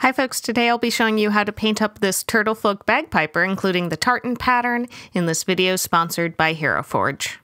Hi folks, today I'll be showing you how to paint up this Turtle Folk Bagpiper, including the tartan pattern, in this video sponsored by Hero Forge.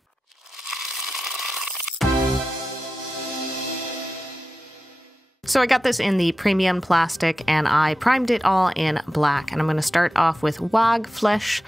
So I got this in the premium plastic and I primed it all in black and I'm going to start off with Waagh! Flesh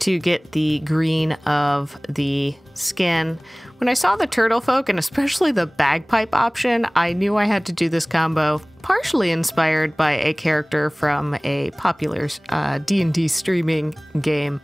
to get the green of the skin. When I saw the turtle folk and especially the bagpipe option, I knew I had to do this combo partially inspired by a character from a popular uh, D&D streaming game.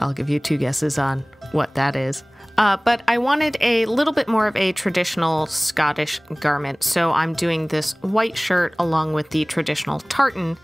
I'll give you two guesses on what that is. Uh, but I wanted a little bit more of a traditional Scottish garment, so I'm doing this white shirt along with the traditional tartan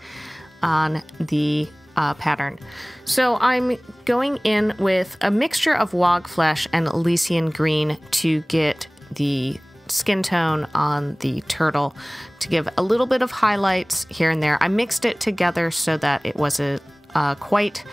on the uh, pattern. So I'm going in with a mixture of Waagh! Flesh and Elysian green to get the skin tone on the turtle to give a little bit of highlights here and there. I mixed it together so that it wasn't uh, quite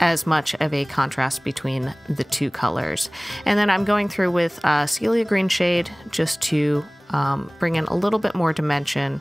as much of a contrast between the two colors. And then I'm going through with uh, Coelia Greenshade just to um, bring in a little bit more dimension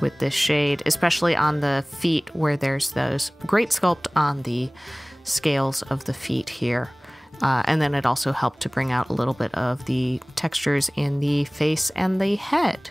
with this shade, especially on the feet where there's those great sculpt on the scales of the feet here. Uh, and then it also helped to bring out a little bit of the textures in the face and the head.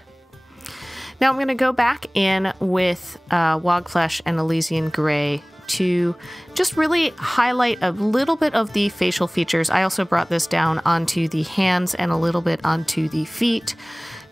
Now I'm going to go back in with uh, Waagh! Flesh and Elysian Green to just really highlight a little bit of the facial features. I also brought this down onto the hands and a little bit onto the feet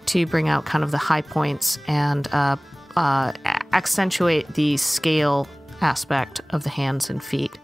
to bring out kind of the high points and uh, uh, accentuate the scale aspect of the hands and feet.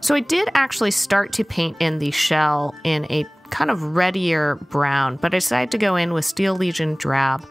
So I did actually start to paint in the shell in a kind of reddier brown, but I decided to go in with Steel Legion Drab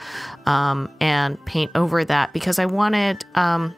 um, and paint over that because I wanted um,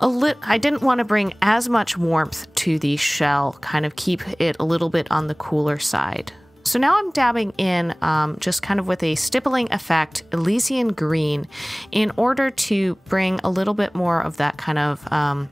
a lit. I didn't want to bring as much warmth to the shell, kind of keep it a little bit on the cooler side. So now I'm dabbing in um, just kind of with a stippling effect, Elysian green, in order to bring a little bit more of that kind of um,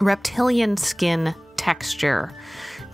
reptilian skin texture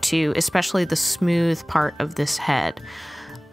to especially the smooth part of this head.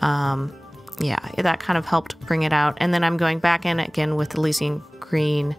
Um, yeah, that kind of helped bring it out. And then I'm going back in again with Elysian green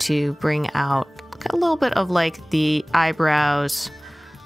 to bring out a little bit of like the eyebrows,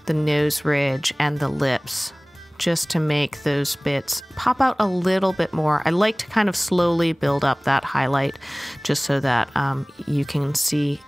the nose ridge, and the lips just to make those bits pop out a little bit more. I like to kind of slowly build up that highlight just so that um, you can see,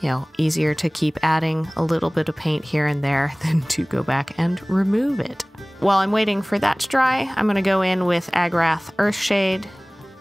you know, easier to keep adding a little bit of paint here and there than to go back and remove it. While I'm waiting for that to dry, I'm going to go in with Agrax Earthshade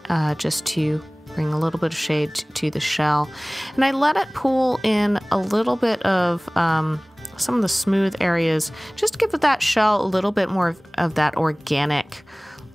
uh, just to bring a little bit of shade to the shell. And I let it pool in a little bit of um, some of the smooth areas just to give that shell a little bit more of, of that organic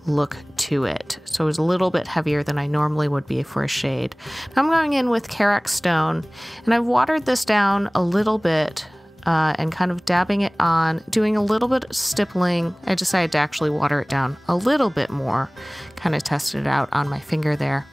look to it. So it was a little bit heavier than I normally would be for a shade. I'm going in with Karak Stone and I've watered this down a little bit uh, and kind of dabbing it on, doing a little bit of stippling. I decided to actually water it down a little bit more, kind of tested it out on my finger there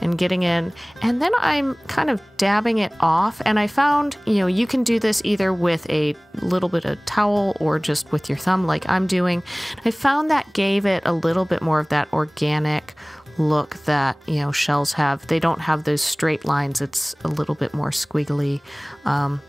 and getting in. And then I'm kind of dabbing it off. And I found, you know, you can do this either with a little bit of towel or just with your thumb, like I'm doing. I found that gave it a little bit more of that organic look that, you know, shells have. They don't have those straight lines, it's a little bit more squiggly um,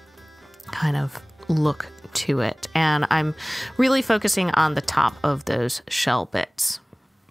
kind of look to it. And I'm really focusing on the top of those shell bits.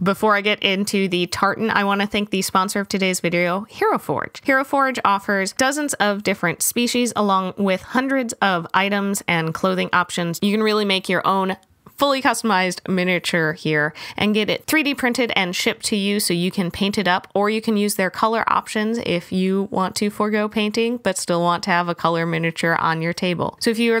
Before I get into the tartan, I want to thank the sponsor of today's video, Hero Forge. Hero Forge offers dozens of different species along with hundreds of items and clothing options. You can really make your own fully customized miniature here and get it 3D printed and shipped to you so you can paint it up, or you can use their color options if you want to forego painting but still want to have a color miniature on your table. So if you are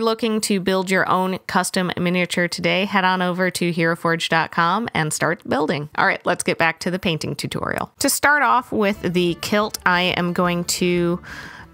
looking to build your own custom miniature today, head on over to heroforge.com and start building. All right, let's get back to the painting tutorial. To start off with the kilt, I am going to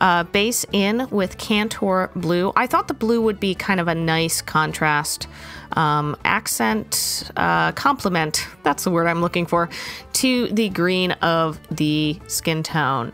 uh, base in with Kantor Blue. I thought the blue would be kind of a nice contrast, um, accent, uh, complement, that's the word I'm looking for, to the green of the skin tone.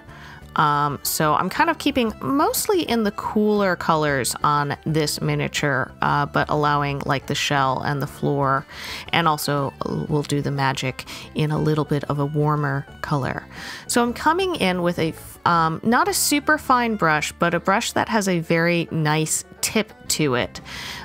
Um, so I'm kind of keeping mostly in the cooler colors on this miniature, uh, but allowing like the shell and the floor, and also we'll do the magic in a little bit of a warmer color. So I'm coming in with a um, not a super fine brush, but a brush that has a very nice tip to it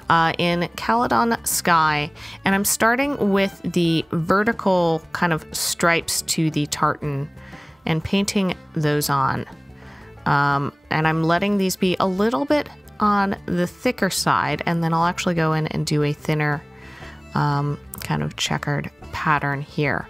uh, in Caledon Sky. And I'm starting with the vertical kind of stripes to the tartan and painting those on. Um, and I'm letting these be a little bit on the thicker side, and then I'll actually go in and do a thinner um, kind of checkered pattern here.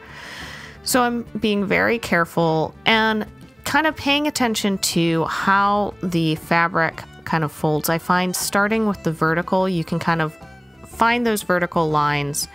So I'm being very careful and kind of paying attention to how the fabric kind of folds. I find starting with the vertical, you can kind of find those vertical lines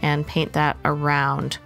and paint that around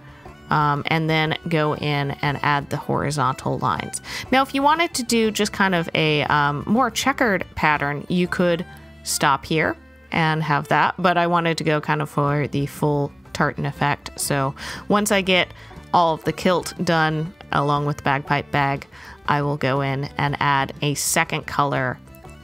um, and then go in and add the horizontal lines. Now, if you wanted to do just kind of a um, more checkered pattern, you could stop here and have that, but I wanted to go kind of for the full tartan effect. So once I get all of the kilt done along with bagpipe bag, I will go in and add a second color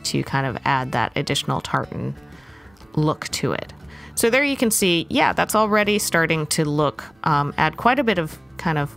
to kind of add that additional tartan look to it. So there you can see, yeah, that's already starting to look, um, add quite a bit of kind of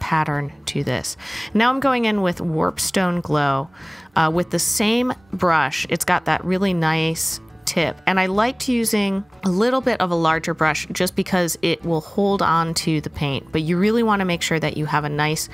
pattern to this. Now I'm going in with Warpstone Glow uh, with the same brush. It's got that really nice tip and I liked using a little bit of a larger brush just because it will hold on to the paint but you really want to make sure that you have a nice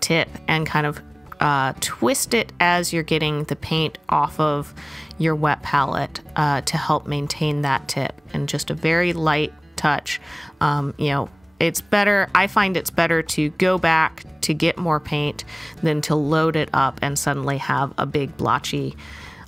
tip and kind of uh, twist it as you're getting the paint off of your wet palette uh, to help maintain that tip and just a very light touch. Um, you know, it's better, I find it's better to go back to get more paint than to load it up and suddenly have a big blotchy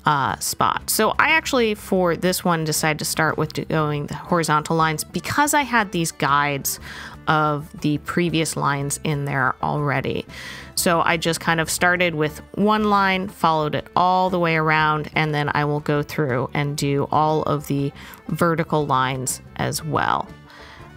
uh, spot. So I actually, for this one, decided to start with going the horizontal lines because I had these guides of the previous lines in there already. So I just kind of started with one line, followed it all the way around, and then I will go through and do all of the vertical lines as well.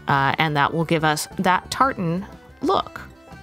Uh, and that will give us that tartan look.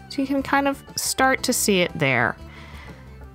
So you can kind of start to see it there.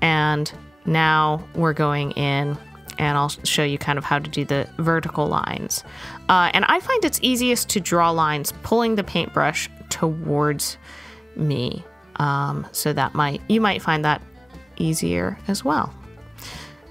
And now we're going in and I'll show you kind of how to do the vertical lines. Uh, and I find it's easiest to draw lines pulling the paintbrush towards me. Um, so that might, you might find that easier as well.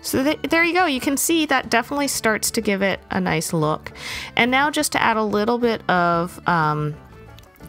So th there you go. You can see that definitely starts to give it a nice look. And now just to add a little bit of, um,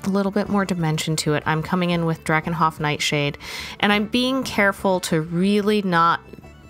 a little bit more dimension to it, I'm coming in with Drakenhof Nightshade. And I'm being careful to really not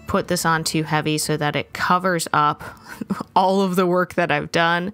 put this on too heavy so that it covers up all of the work that I've done,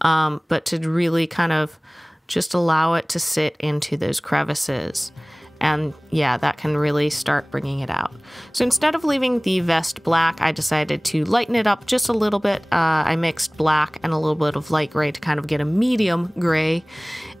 um, but to really kind of just allow it to sit into those crevices. And yeah, that can really start bringing it out. So instead of leaving the vest black, I decided to lighten it up just a little bit. Uh, I mixed black and a little bit of light gray to kind of get a medium gray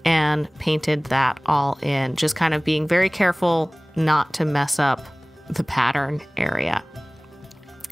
and painted that all in. Just kind of being very careful not to mess up the pattern area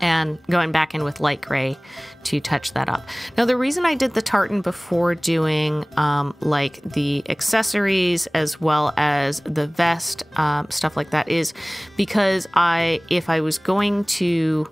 and going back in with light gray to touch that up. Now, the reason I did the tartan before doing um, like the accessories as well as the vest, um, stuff like that, is because I, if I was going to,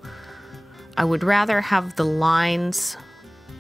I would rather have the lines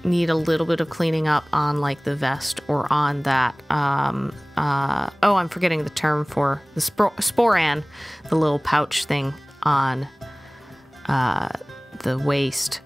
need a little bit of cleaning up on like the vest or on that um uh oh i'm forgetting the term for the spor- sporran the little pouch thing on uh, the waist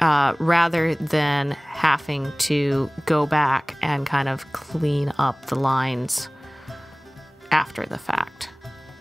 uh, rather than having to go back and kind of clean up the lines after the fact,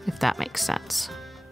if that makes sense.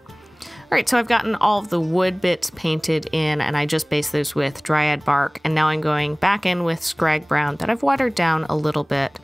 All right, so I've gotten all of the wood bits painted in and I just based those with Dryad Bark and now I'm going back in with Skrag Brown that I've watered down a little bit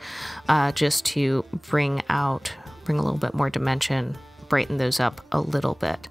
uh, just to bring out, bring a little bit more dimension, brighten those up a little bit.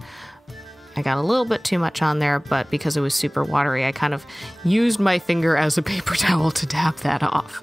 I got a little bit too much on there, but because it was super watery, I kind of used my finger as a paper towel to dab that off.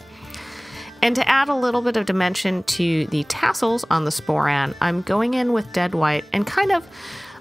And to add a little bit of dimension to the tassels on the Sporran, I'm going in with dead white and kind of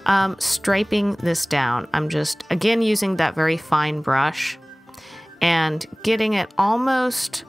um, striping this down. I'm just, again, using that very fine brush and getting it almost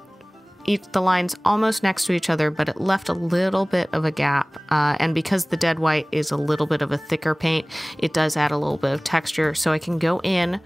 each, the lines almost next to each other, but it left a little bit of a gap. Uh, and because the dead white is a little bit of a thicker paint, it does add a little bit of texture. So I can go in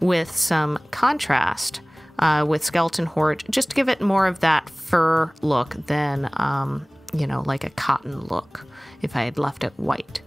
with some contrast uh, with Skeleton Horde just to give it more of that fur look than, um, you know, like a cotton look if I had left it white.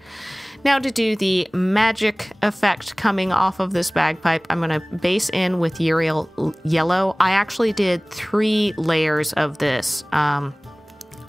Now to do the magic effect coming off of this bagpipe, I'm going to base in with Yriel Yellow. I actually did three layers of this. Um,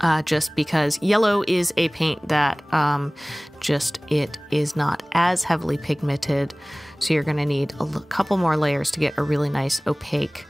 uh, just because yellow is a paint that um, just it is not as heavily pigmented so you're going to need a couple more layers to get a really nice opaque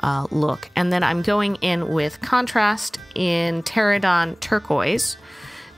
uh, look and then I'm going in with contrast in Terradon turquoise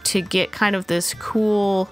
to get kind of this cool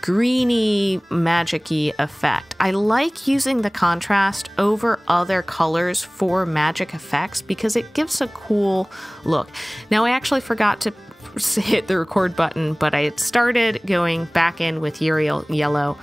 greeny, magicy effect. I like using the contrast over other colors for magic effects because it gives a cool look. Now, I actually forgot to hit the record button, but I started going back in with Yriel Yellow,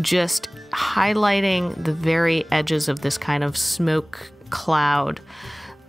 just highlighting the very edges of this kind of smoke cloud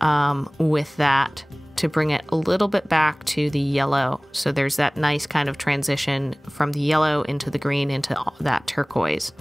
um, with that to bring it a little bit back to the yellow. So there's that nice kind of transition from the yellow into the green into that turquoise.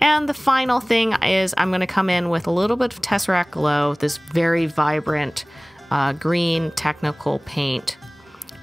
And the final thing is I'm going to come in with a little bit of Tesseract Glow, this very vibrant uh, green technical paint,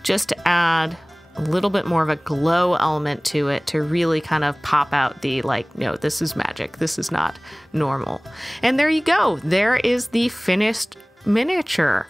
just to add a little bit more of a glow element to it to really kind of pop out the like, no, this is magic. This is not normal. And there you go. There is the finished miniature.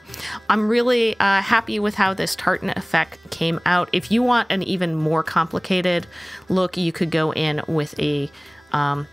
I'm really uh, happy with how this tartan effect came out. If you want an even more complicated look, you could go in with a um,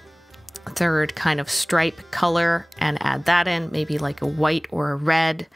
third kind of stripe color and add that in, maybe like a white or a red.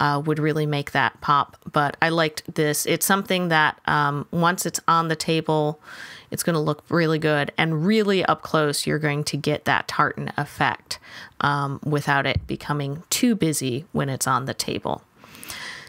Uh, would really make that pop, but I liked this. It's something that um, once it's on the table, it's going to look really good. And really up close, you're going to get that tartan effect um, without it becoming too busy when it's on the table.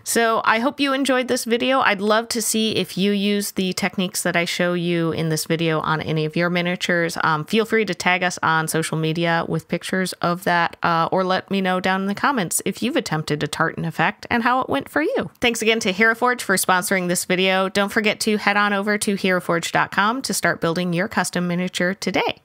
So I hope you enjoyed this video. I'd love to see if you use the techniques that I show you in this video on any of your miniatures. Um, feel free to tag us on social media with pictures of that uh, or let me know down in the comments if you've attempted a tartan effect and how it went for you. Thanks again to Hero Forge for sponsoring this video. Don't forget to head on over to heroforge.com to start building your custom miniature today.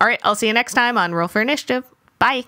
All right, I'll see you next time on Roll for Initiative. Bye.